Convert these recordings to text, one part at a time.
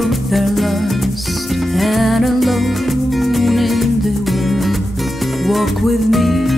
are lost and alone in the world, walk with me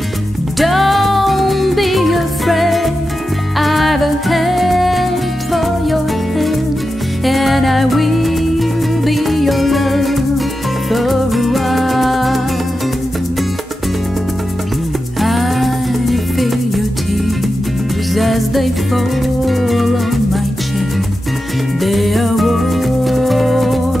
they fall on my chin. They are warm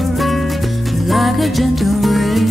like a gentle rain.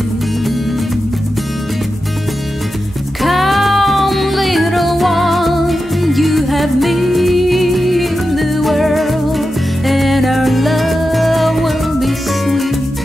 Come, little one, you have me in the world, and our love will be sweet,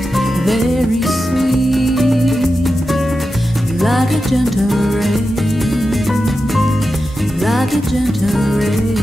very sweet, like a gentle rain, like a gentle rain,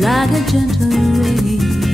like a gentle rain.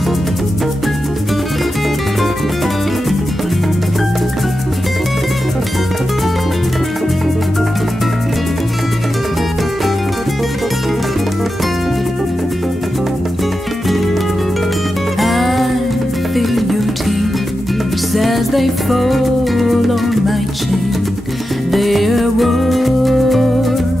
They fall on my cheek. They are warm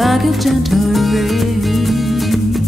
like a gentle rain.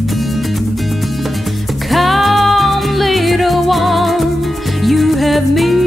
Come, little one, you have me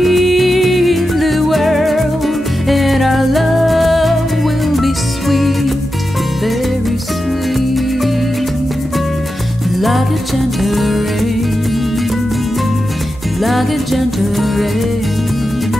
like a gentle rain,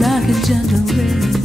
like a gentle rain.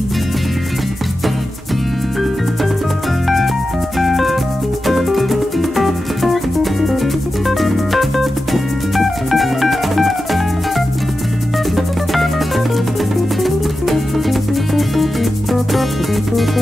Thank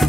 you.